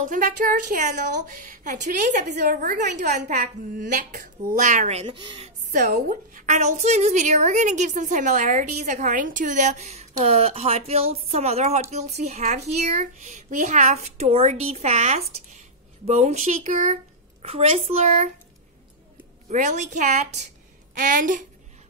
welcome back to our channel. And today's episode, we're going to unpack McLaren. So, and also in this video, we're going to give some similarities according to the uh, Hot Wheels, some other Hot Wheels we have here. We have Tour de Fast, Bone Shaker, Chrysler, Rally Cat, and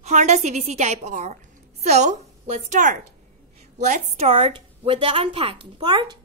Honda Civic Type R. So, let's start. Let's start with the unpacking part.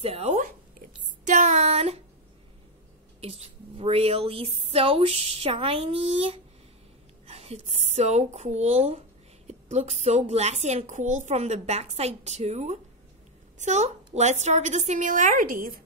So, it's done. It's really so shiny. It's so cool. It looks so glassy and cool from the backside too. So, let's start with the similarities.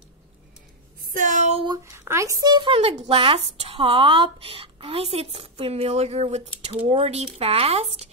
So, I see from the glass top, I say it's familiar with Tour de Fast.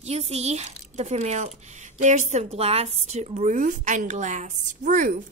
You see the female, there's the glass roof and glass roof.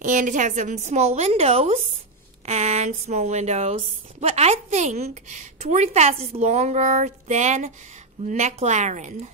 And it has some small windows and small windows. But I think Tour de Fast is longer than McLaren.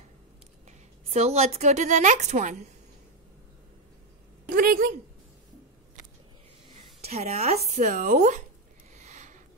So let's go to the next one. Ta-da! So,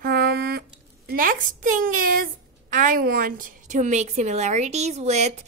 um, next thing is I want to make similarities with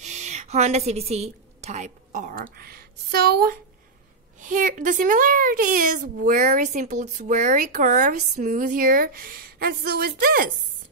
Honda Civic type R. So here the similarity is very simple. It's very curved, smooth here, and so is this.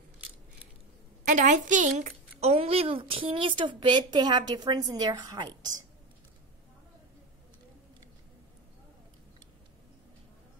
And I think only the teeniest of bit they have difference in their height.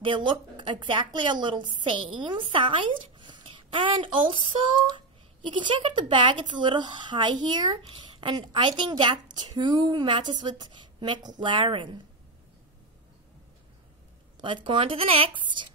They look exactly a little same sized. And also, you can check out the bag. It's a little high here. And I think that too matches with McLaren. Let's go on to the next.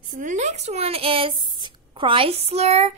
So the next one is Chrysler.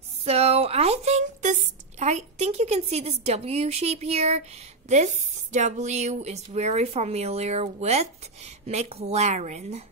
So I think this, I think you can see this W shape here. This W is very familiar with McLaren.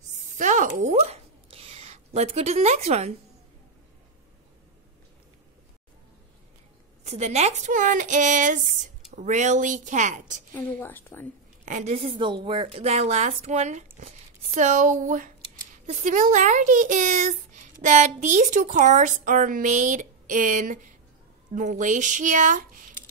So, let's go to the next one. So the next one is Rally Cat. And the last one. And this is the the last one. So the similarity is that these two cars are made in Malaysia.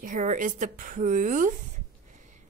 Here is the proof.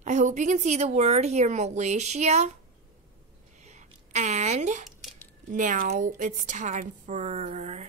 I hope you can see the word here, Malaysia. And now it's time for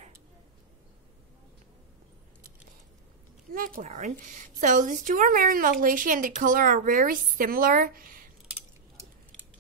McLaren. So these two are in Malaysia and the color are very similar.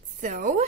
So,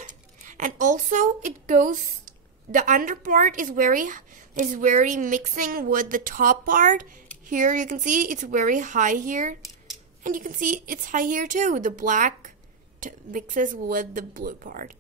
and also it goes, the under part is very, is very mixing with the top part. Here you can see it's very high here. And you can see it's high here too. The black mixes with the blue part.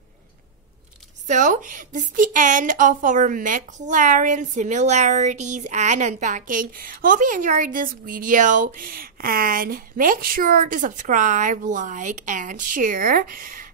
So, this is the end of our McLaren similarities and unpacking. Hope you enjoyed this video and make sure to subscribe, like, and share.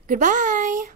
Goodbye!